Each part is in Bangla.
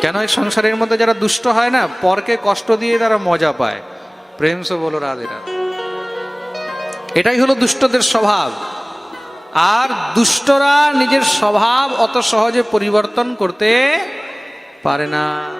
কেন এই সংসারের মধ্যে যারা দুষ্ট হয় না, পরকে কষ্ট দিয়ে তারা মজা পায়? প্রেম সে বলো, রাধে রাধে। এটাই হলো দুষ্টদের স্বভাব। আর দুষ্টরা নিজের স্বভাব অত সহজে পরিবর্তন করতে পারে না।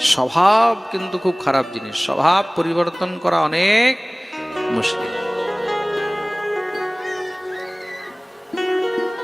স্বভাব কিন্তু খুব খারাপ জিনিস। স্বভাব পরিবর্তন করা অনেক মুশকিল।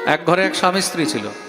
এক ঘরে এক স্বামী স্ত্রী ছিল।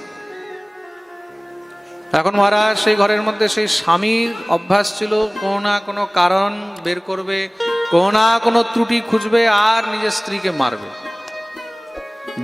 এখন মহারাজ, সেই ঘরের মধ্যে সেই স্বামীর অভ্যাস ছিল, কোনো না কোনো কারণ বের করবে, কোনো না কোনো ত্রুটি খুঁজবে আর নিজের স্ত্রীকে মারবে।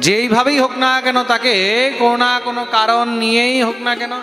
যেইভাবেই হোক না কেন তাকে, কোনো না কোনো কারণ নিয়েই হোক না কেন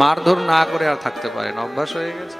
মারধর না করে আর থাকতে পারে না, অভ্যাস হয়ে গেছে।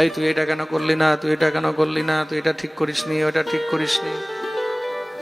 এই তুই এটা কেন করলি না, তুই এটা কেন করলি না, তুই এটা ঠিক করিসনি, ওটা ঠিক করিসনি।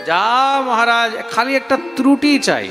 যা মহারাজ, খালি একটা ত্রুটি চাই।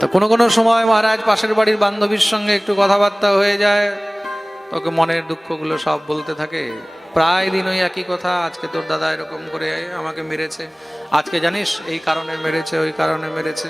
তা কোনো কোনো সময় মহারাজ পাশের বাড়ির বান্ধবীর সঙ্গে একটু কথাবার্তা হয়ে যায়। তোকে মনের দুঃখগুলো সব বলতে থাকে। প্রায় দিন ওই একই কথা, আজকে তোর দাদা এরকম করে আমাকে মেরেছে। আজকে জানিস, এই কারণে মেরেছে, ওই কারণে মেরেছে।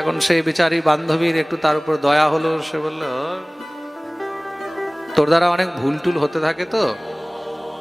এখন সেই বিচারী বান্ধবীর একটু তার উপর দয়া হলো, সে বলল, তোর দ্বারা অনেক ভুল টুল হতে থাকে তো।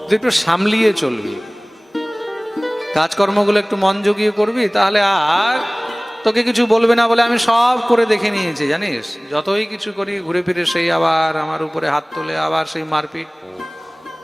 তুই একটু সামলিয়ে চলবি। কাজকর্মগুলো একটু মন জুগিয়ে করবি, তাহলে আর তোকে কিছু বলবে না বলে আমি সব করে দেখে নিয়েছি, জানিস? যতই কিছু করি, ঘুরে ফিরে সেই আবার আমার উপরে হাত তোলে, আবার সেই মারপিট।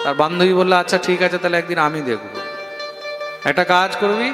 তার বান্ধবী বলল আচ্ছা ঠিক আছে, তাহলে একদিন আমি দেখব। একটা কাজ করবি?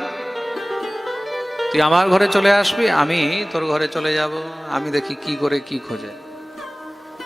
তুই আমার ঘরে চলে আসবি, আমি তোর ঘরে চলে যাব। আমি দেখি কি করে, কি খোঁজে।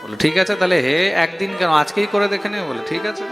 বলে ঠিক আছে, তাহলে হে, একদিন কেন? আজকেই করে দেখে নে। বলে ঠিক আছে।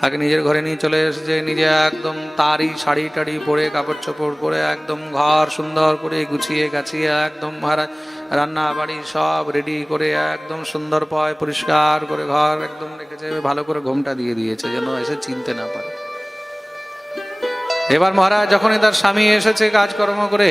তাকে নিজের ঘরে নিয়ে চলে এসেছে। নিজে একদম তারই শাড়ি টাড়ি পরে, কাপড় চোপড় পরে, একদম ঘর সুন্দর করে গুছিয়ে গাছিয়ে একদম মহারাজ রান্না বাড়ি সব রেডি করে একদম সুন্দর পয়, পরিষ্কার করে ঘর একদম রেখেছে। ভালো করে ঘোমটা দিয়ে দিয়েছে যেন এসে চিনতে না পারে। এবার মহারাজ যখনই তার স্বামী এসেছে কাজকর্ম করে,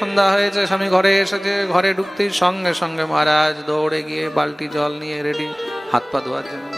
সন্ধ্যা হয়েছে, স্বামী ঘরে এসেছে। ঘরে ঢুকতেই সঙ্গে সঙ্গে মহারাজ দৌড়ে গিয়ে বালতি জল নিয়ে রেডি হাত পা ধোয়ার জন্য।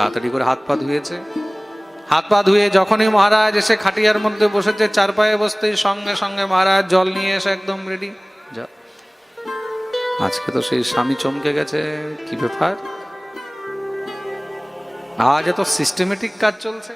তাড়াতাড়ি করে হাত পা ধুয়েছে। হাত পা ধুয়ে যখনই মহারাজ এসে খাটিয়ার মধ্যে বসেছে চার পায়ে বসতেই সঙ্গে সঙ্গে মহারাজ জল নিয়ে এসে একদম রেডি যা। আজকে তো সেই স্বামী চমকে গেছে, কি ব্যাপার? আজ এত সিস্টেমেটিক কাজ চলছে।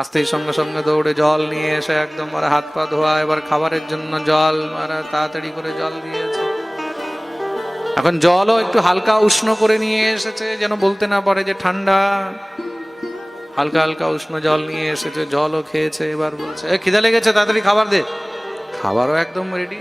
আসতেই সঙ্গে সঙ্গে দৌড়ে জল নিয়ে এসে একদম হাত পা ধোয়া, এবার খাবারের জন্য জল মারা তাড়াতাড়ি করে জল দিয়েছে। এখন জলও একটু হালকা উষ্ণ করে নিয়ে এসেছে, যেন বলতে না পারে যে ঠান্ডা। হালকা হালকা উষ্ণ জল নিয়ে এসেছে, জলও খেয়েছে এবার বলছে, এ, খিদে লেগেছে, তাড়াতাড়ি খাবার দে। খাবারও একদম রেডি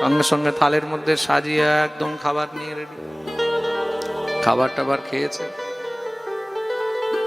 সঙ্গে সঙ্গে থালের মধ্যে সাজিয়ে একদম খাবার নিয়ে রেডি খাবার টাবার খেয়েছে।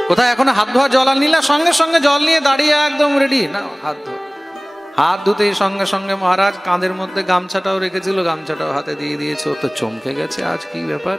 কোথায় এখন হাত ধোয়া জল আর নিলা? সঙ্গে সঙ্গে জল নিয়ে দাঁড়িয়ে একদম রেডি না হাত ধোয়া হাত ধুতেই সঙ্গে সঙ্গে মহারাজ কাঁধের মধ্যে গামছাটাও রেখেছিল, গামছাটাও হাতে দিয়ে দিয়েছে। ও তো চমকে গেছে আজ, কি ব্যাপার?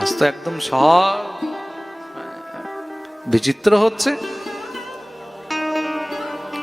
আজ তো একদম সব বিচিত্র হচ্ছে।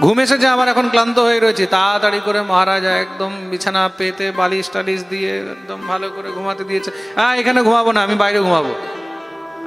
ঘুম এসেছে, আমার এখন ক্লান্ত হয়ে রয়েছে। তাড়াতাড়ি করে মহারাজ একদম বিছানা পেতে বালিশ টালিশ দিয়ে একদম ভালো করে ঘুমাতে দিয়েছে। হ্যাঁ এখানে ঘুমাবো না, আমি বাইরে ঘুমাবো।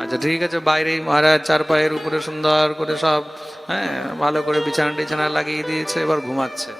আচ্ছা ঠিক আছে, বাইরেই মহারাজ চার পায়ের উপরে সুন্দর করে সব হ্যাঁ ভালো করে বিছানা টিছানা লাগিয়ে দিয়েছে, এবার ঘুমাচ্ছে।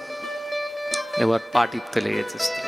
এবার পা টিপতে লেগেছে স্ত্রী।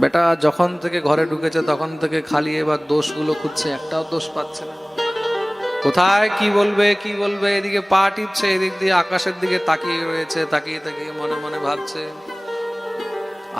বেটা, যখন থেকে ঘরে ঢুকেছে, তখন থেকে খালি এবার দোষগুলো খুঁজছে, একটাও দোষ পাচ্ছে না। কোথায়, কি বলবে কি বলবে, এদিকে পা টিপছে, এদিক দিয়ে আকাশের দিকে তাকিয়ে রয়েছে, তাকিয়ে তাকিয়ে মনে মনে ভাবছে।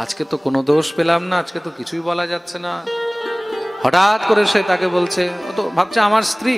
আজকে তো কোনো দোষ পেলাম না, আজকে তো কিছুই বলা যাচ্ছে না। হঠাৎ করে সে তাকে বলছে, ও তো ভাবছে আমার স্ত্রী।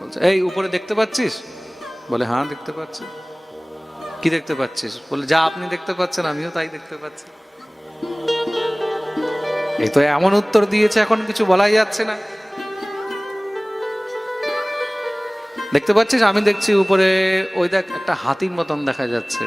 বলছে, এই উপরে দেখতে পাচ্ছিস? বলে হ্যাঁ দেখতে পাচ্ছি। কি দেখতে পাচ্ছিস? বলে, যা আপনি দেখতে পাচ্ছেন, আমিও তাই দেখতে পাচ্ছি। এই তো এমন উত্তর দিয়েছে, এখন কিছু বলাই যাচ্ছে না। দেখতে পাচ্ছিস? আমি দেখছি উপরে, ওই দেখ, একটা হাতির মতন দেখা যাচ্ছে।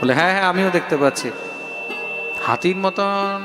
বলে হ্যাঁ হ্যাঁ আমিও দেখতে পাচ্ছি। হাতির মতন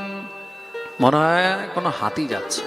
মনে হয় কোনো হাতি যাচ্ছে।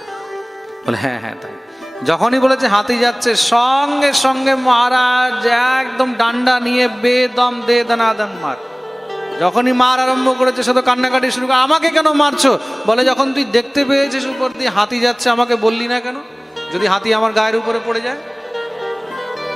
বলে হ্যাঁ হ্যাঁ তাই। যখনই বলেছে হাতি যাচ্ছে, সঙ্গে সঙ্গে মহারাজ একদম ডান্ডা নিয়ে বেদম দে দানাদান মার। যখনই মার আরম্ভ করেছে, সে তো কান্নাকাটি শুরু করে, আমাকে কেন মারছো? বলে, যখন তুই দেখতে পেয়েছিস উপর দিয়ে হাতি যাচ্ছে, আমাকে বললি না কেন? যদি হাতি আমার গায়ের উপরে পড়ে যায়?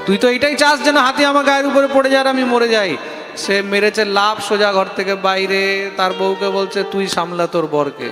তুই তো এটাই চাস যেন হাতি আমার গায়ের উপরে পড়ে যায় আর আমি মরে যাই? সে মেরেছে লাভ সোজা ঘর থেকে বাইরে, তার বউকে বলছে, তুই সামলা তোর বরকে।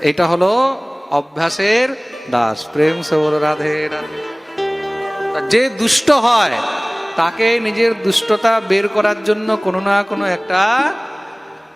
এটা হলো অভ্যাসের দাস। প্রেম সবল রাধে রাধে। যে দুষ্ট হয় তাকে নিজের দুষ্টতা বের করার জন্য কোনো না কোনো একটা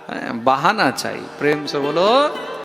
হ্যাঁ, বাহানা চাই। প্রেম সে বলো